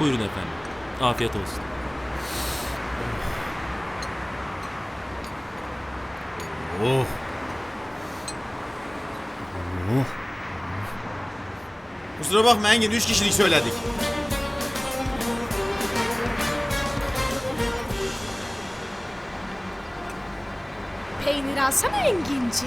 Buyurun efendim. Afiyet olsun. Oh. Oh. Kusura bakma Engin 3 kişilik söyledik. Peynir alsana Enginci.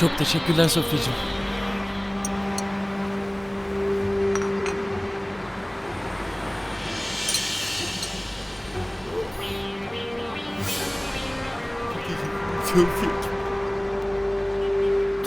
Çok teşekkürler Sofyacığım.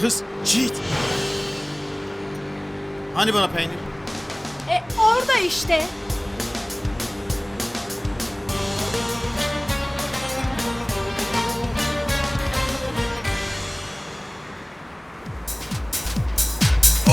Kız cheat. Hani bana peynir? E orada işte.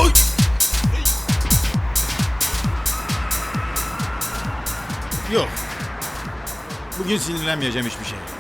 Oy! Yok. Bugün sinirlenmeyeceğim hiçbir şey.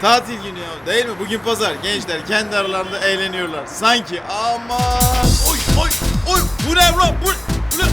Tatil günü ya değil mi? Bugün pazar. Gençler kendi aralarında eğleniyorlar. Sanki aman. Oy oy oy. Bu ne lan? Bu, bu ne?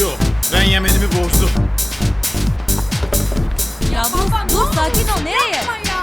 Yok. Ben yemediğimi bozdum. Yavuz dur sakin ol nereye?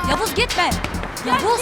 Yavuz gitme. Yavuz.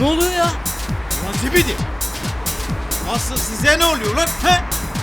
Ne oluyor ya? Lan. Asıl size ne oluyor lan? He?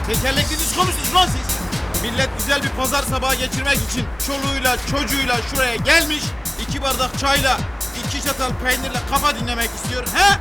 Tekerlekli disko musunuz lan siz? Millet güzel bir pazar sabahı geçirmek için çoluğuyla çocuğuyla şuraya gelmiş. iki bardak çayla, iki çatal peynirle kafa dinlemek istiyor. He?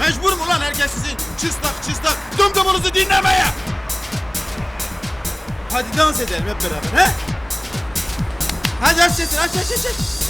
Mecbur mu lan herkes sizin çıstak çıstak dumdumunuzu dinlemeye? Hadi dans edelim hep beraber he? Hadi aç sesini aç aç aç aç.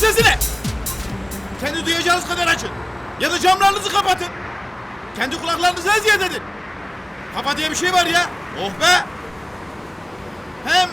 Sesini! Kendi duyacağınız kadar açın. Ya da camlarınızı kapatın. Kendi kulaklarınızı eziyet edin. Kafa diye bir şey var ya. Oh be! Hem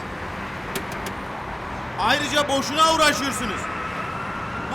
ayrıca boşuna uğraşıyorsunuz.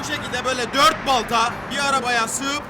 Bu şekilde böyle dört balta bir arabaya sığıp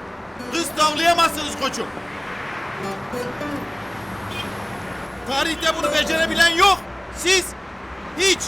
kız tavlayamazsınız koçum. Tarihte bunu becerebilen yok. Siz hiç.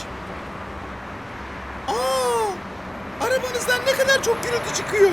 Aa, arabanızdan ne kadar çok gürültü çıkıyor.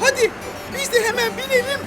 Hadi biz de hemen binelim.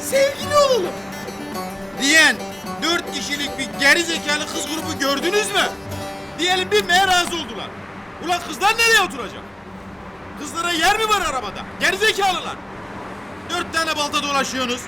Sevgili olalım. Diyen dört kişilik bir geri zekalı kız grubu gördünüz mü? Diyelim binmeye razı oldular. Ulan kızlar nereye oturacak? Kızlara yer mi var arabada? Geri zekalılar. Dört tane balta dolaşıyorsunuz.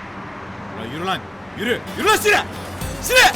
Ulan yürü lan. Yürü. Yürü lan Sine. Sine.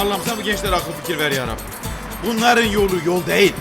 Allah'ım sen bu gençlere akıl fikir ver ya Rabbi. Bunların yolu yol değil.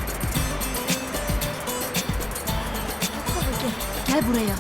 Gel, gel buraya.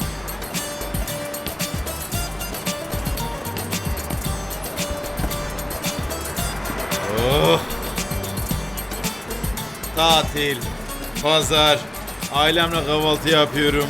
Oh. Tatil, pazar, ailemle kahvaltı yapıyorum.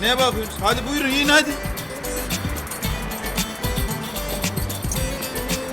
Ne bakıyorsunuz? Hadi buyurun yiyin hadi.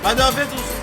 Hadi afiyet olsun.